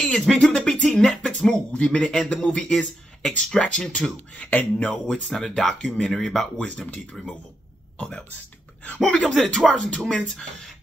Hey, it's to the BT Netflix movie minute, and the movie is Extraction 2. And no, it's not a documentary about wisdom teeth removal. Oh, that was stupid. Movie comes in at two hours and two minutes,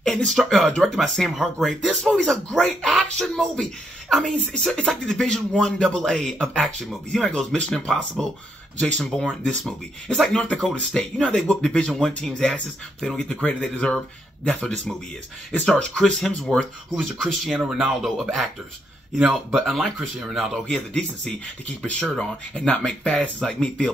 and it's uh, directed by Sam Hargrave. This movie's a great action movie. I mean, it's, it's, it's like the Division One Double A of action movies. You know how it goes Mission Impossible, Jason Bourne, this movie. It's like North Dakota State. You know how they whoop Division One teams' asses if they don't get the credit they deserve? That's what this movie is. It stars Chris Hemsworth, who is the Cristiano Ronaldo of actors. You know, but unlike Cristiano Ronaldo, he has the decency to keep his shirt on and not make fat asses like me feel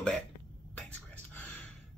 bad. Thanks, Chris.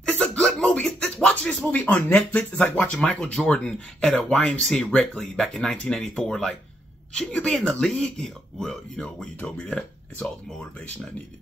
It's a good movie. It's, watching this movie on Netflix is like watching Michael Jordan at a YMCA rec league back in 1994. Like, shouldn't you be in the league? You know, well, you know, when you told me that, it's all the motivation I needed.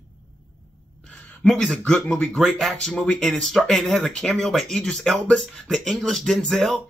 Movie's a good movie, great action movie, and it start and it has a cameo by Idris Elbus, the English Denzel.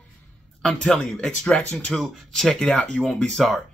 I'm telling you, Extraction 2, check it out. You won't be sorry.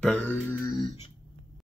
Peace.